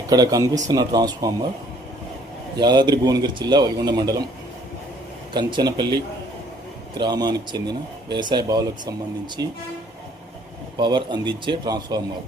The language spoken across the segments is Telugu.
ఇక్కడ కనిపిస్తున్న ట్రాన్స్ఫార్మర్ యాదాద్రి భువనగిరి జిల్లా ఒలిగొండ మండలం కంచనపల్లి గ్రామానికి చెందిన వ్యవసాయ బావులకు సంబంధించి పవర్ అందించే ట్రాన్స్ఫార్మర్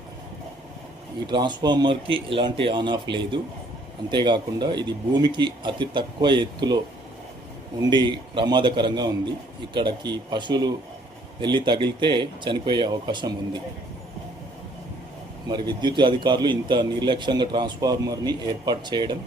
ఈ ట్రాన్స్ఫార్మర్కి ఎలాంటి ఆన్ ఆఫ్ లేదు. అంతేకాకుండా ఇది భూమికి అతి తక్కువ ఎత్తులో ఉండి ప్రమాదకరంగా ఉంది. ఇక్కడికి పశువులు వెళ్ళి తగిలితే చనిపోయే అవకాశం ఉంది. మరి విద్యుత్ అధికారులు ఇంత నిర్లక్ష్యంగా ట్రాన్స్ఫార్మర్ని ఏర్పాటు చేయడం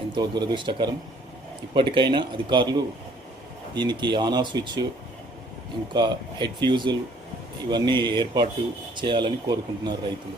ఎంతో దురదృష్టకరం. ఇప్పటికైనా అధికారులు దీనికి ఆనా స్విచ్ ఇంకా హెడ్ ఫ్యూజులు ఇవన్నీ ఏర్పాటు చేయాలని కోరుకుంటున్నారు రైతులు.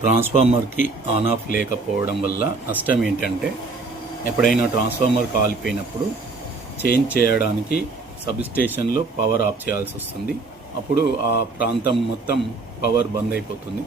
ట్రాన్స్ఫార్మర్కి ఆన్ ఆఫ్ లేకపోవడం వల్ల నష్టం ఏంటంటే ఎప్పుడైనా ట్రాన్స్ఫార్మర్ కాలిపోయినప్పుడు చేంజ్ చేయడానికి సబ్ స్టేషన్లో పవర్ ఆఫ్ చేయాల్సి వస్తుంది. అప్పుడు ఆ ప్రాంతం మొత్తం పవర్ బంద్ అయిపోతుంది.